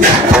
Yeah.